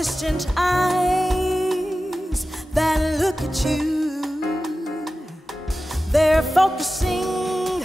distant eyes that look at you, they're focusing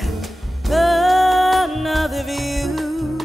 another view.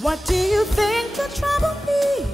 What do you think the trouble me?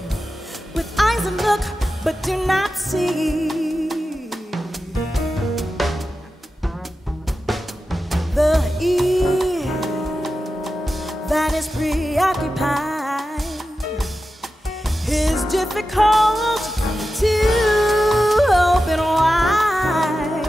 with eyes that look but do not see? The ear that is preoccupied difficult to open wide.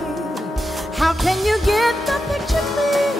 How can you get the picture clear?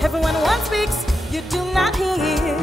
Everyone one speaks, you do not hear.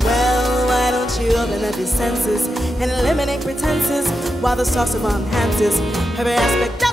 Well, why don't you open up your senses and eliminate pretenses while the sauce of enhances every aspect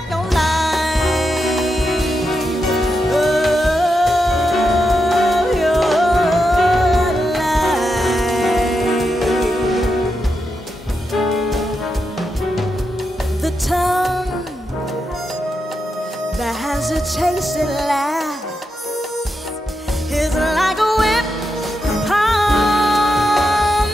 that has a taste at last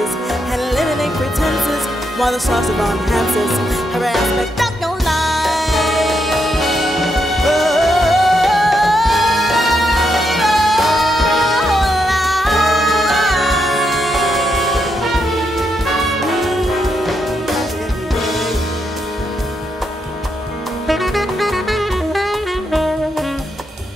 and eliminate pretenses while the sauce of enhances every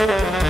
aspect of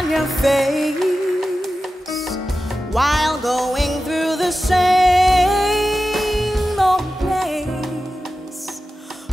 upon your face while going through the same old place.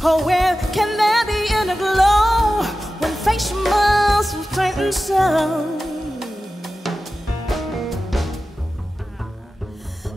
Oh, where can there be any glow when facial muscles tighten so?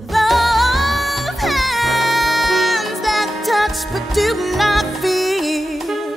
Those hands that touch but do not feel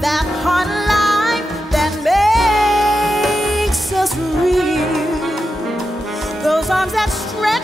that hard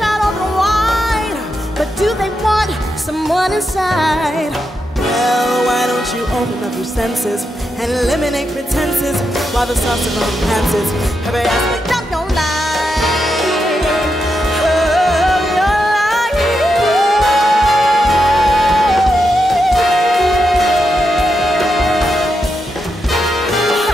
out over wide, but do they want someone inside? Well, why don't you open up your senses and eliminate pretenses while the sauce of romances every aspect of your life?